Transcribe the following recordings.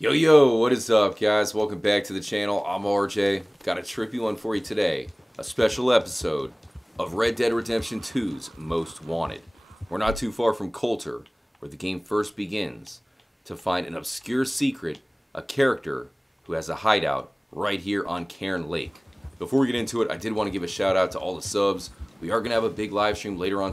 Yo, yo, what is up, guys? Welcome back to the channel. I'm RJ. Got a trippy one for you today. A special episode of Red Dead Redemption 2's Most Wanted. We're not too far from Colter, where the game first begins, to find an obscure secret, a character who has a hideout right here on Cairn Lake. Before we get into it, I did want to give a shout out to all the subs. We are going to have a big live stream later on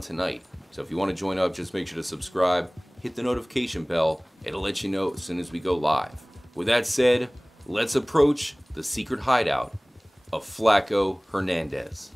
tonight. So if you want to join up, just make sure to subscribe, hit the notification bell, it'll let you know as soon as we go live. With that said, let's approach the secret hideout of Flaco Hernandez.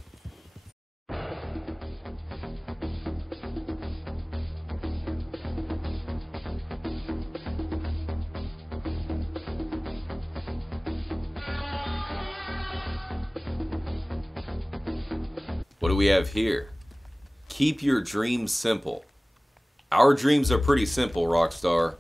What do we have here? Keep your dreams simple. Our dreams are pretty simple, Rockstar.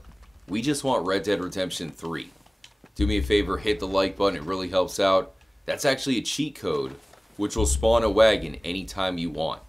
We just want Red Dead Redemption 3. Do me a favor, hit the like button, it really helps out. That's actually a cheat code which will spawn a wagon anytime you want.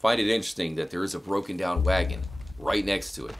Find it interesting that there is a broken down wagon right next to it.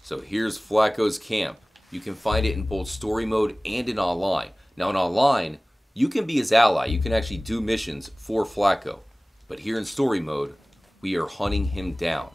So here's Flaco's camp. You can find it in both story mode and in online. Now in online, you can be his ally. You can actually do missions for Flaco. But here in story mode, we are hunting him down.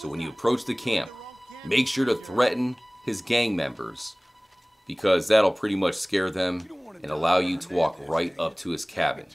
So when you approach the camp, make sure to threaten his gang members because that'll pretty much scare them and allow you to walk right up to his cabin.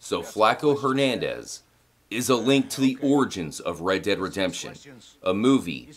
So Flaco Hernandez is a link to the origins of Red Dead Redemption, a movie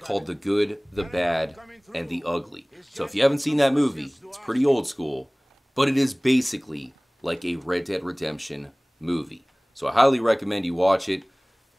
called The Good, the Bad, and the Ugly. So if you haven't seen that movie, it's pretty old school, but it is basically like a Red Dead Redemption movie. So I highly recommend you watch it.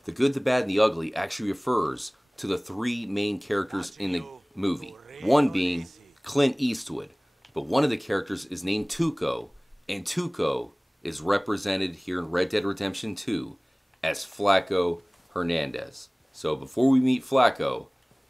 The Good, the Bad, and the Ugly actually refers to the three main characters in the movie. One being Clint Eastwood, but one of the characters is named Tuco, and Tuco is represented here in Red Dead Redemption 2 as Flaco Hernandez. So before we meet Flaco,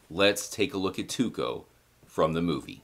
let's take a look at Tuco from the movie.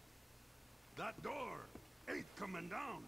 That door ain't coming down.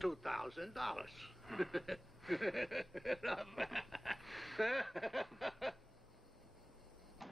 Two thousand dollars. I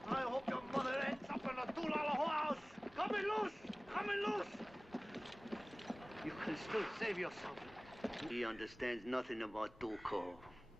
hope your mother ends up in a two-dollar house. Coming loose! Coming loose! You can still save yourself. He understands nothing about Tuco.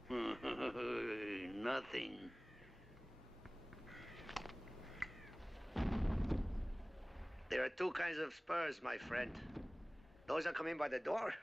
nothing. There are two kinds of spurs, my friend. Those that come in by the door.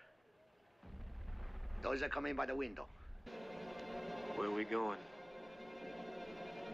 Those that come in by the window. Where are we going?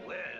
Where?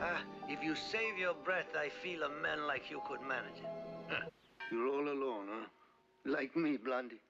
Ah, if you save your breath, I feel a man like you could manage it. Huh. You're all alone, huh? Like me, Blondie.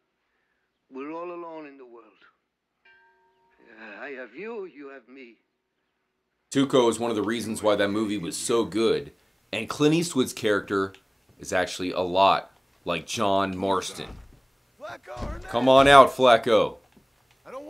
We're all alone in the world. Yeah, I have you, you have me. Tuco is one of the reasons why that movie was so good, and Clint Eastwood's character is actually a lot like John Marston. Come on out, Flaco.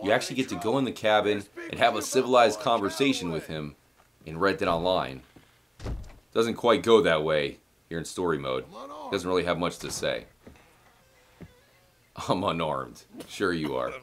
You actually get to go in the cabin and have a civilized conversation with him in Red Dead Online. Doesn't quite go that way here in story mode. Doesn't really have much to say. I'm unarmed. Sure you are.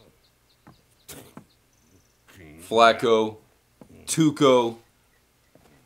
Flaco, Tuco,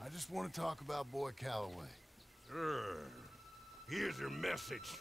I just want to talk about Boy Calloway. Here's your message.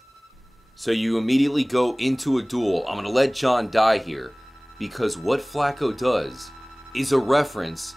So you immediately go into a duel. I'm going to let John die here because what Flaco does is a reference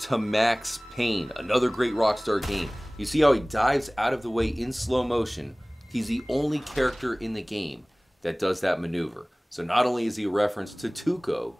to Max Payne, another great Rockstar game. You see how he dives out of the way in slow motion. He's the only character in the game that does that maneuver. So not only is he a reference to Tuco,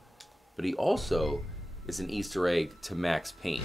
but he also is an Easter egg to Max Payne.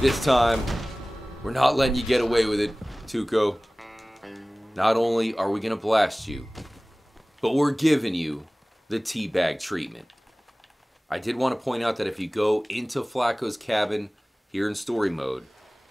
This time, we're not letting you get away with it, Tuco. Not only are we going to blast you, but we're giving you the teabag treatment. I did want to point out that if you go into Flaco's cabin here in story mode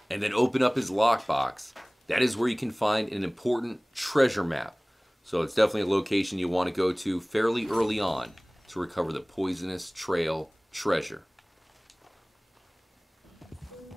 and then open up his lockbox, that is where you can find an important treasure map. So it's definitely a location you want to go to fairly early on to recover the poisonous trail treasure.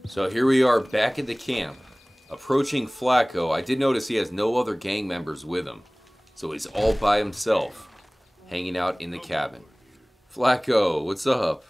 So here we are back at the camp. Approaching Flaco, I did notice he has no other gang members with him. So he's all by himself, hanging out in the cabin. Flaco, what's up?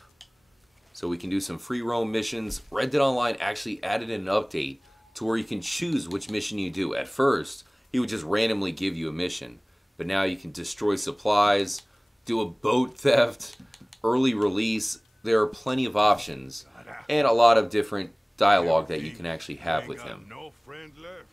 So we can do some free roam missions. Red Dead Online actually added an update to where you can choose which mission you do. At first, he would just randomly give you a mission, but now you can destroy supplies, do a boat theft, early release. There are plenty of options and a lot of different dialogue that you can actually have with him. No friends left.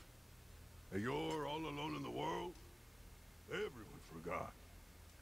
And you're all alone in the world. Everyone forgot.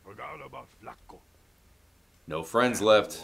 Forgot about Flaco. No friends left.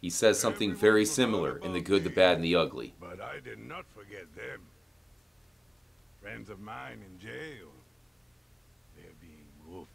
He says something very similar in The Good, the Bad, and the Ugly. But I did not forget them. Friends of mine in jail. They're being moved.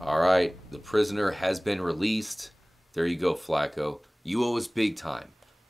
All right, the prisoner has been released. There you go, Flaco. You owe us big time.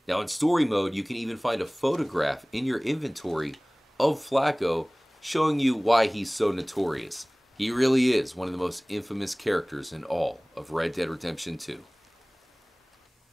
Now, in story mode, you can even find a photograph in your inventory of Flaco showing you why he's so notorious. He really is one of the most infamous characters in all of Red Dead Redemption 2.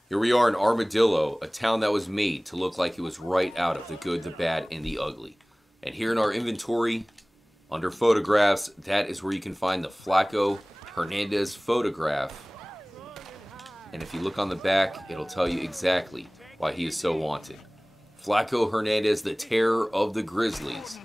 Here we are in Armadillo, a town that was made to look like it was right out of the good, the bad, and the ugly. And here in our inventory, under photographs, that is where you can find the Flaco Hernandez photograph. And if you look on the back, it'll tell you exactly why he is so wanted. Flaco Hernandez, the terror of the Grizzlies.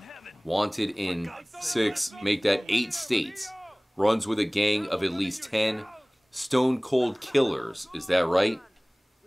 Wanted in six, make that eight states. Runs with a gang of at least 10 stone cold killers. Is that right?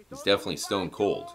He's definitely stone cold.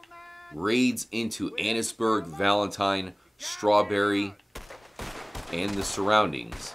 Raids into Annesburg, Valentine, Strawberry, and the surroundings.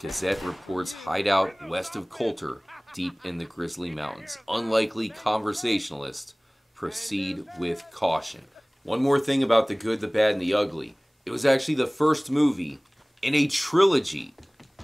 Gazette reports hideout west of Colter, deep in the Grizzly Mountains. Unlikely conversationalist. Proceed with caution. One more thing about the good, the bad, and the ugly. It was actually the first movie in a trilogy.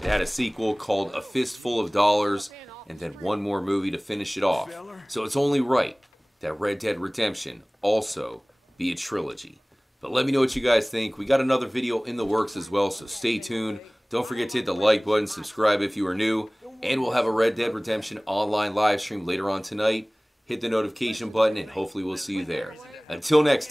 It had a sequel called A Fistful of Dollars, and then one more movie to finish it off. So it's only right that Red Dead Redemption also be a trilogy. But let me know what you guys think. We got another video in the works as well, so stay tuned. Don't forget to hit the like button, subscribe if you are new, and we'll have a Red Dead Redemption online live stream later on tonight. Hit the notification button, and hopefully we'll see you there. Until next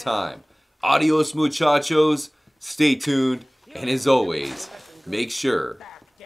time, adios muchachos, stay tuned, and as always, make sure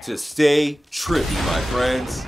to stay trippy, my friends.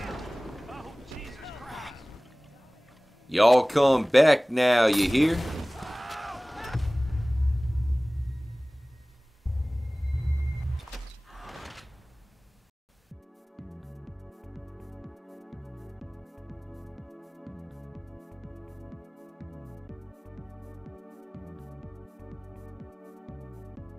Y'all come back now, you hear?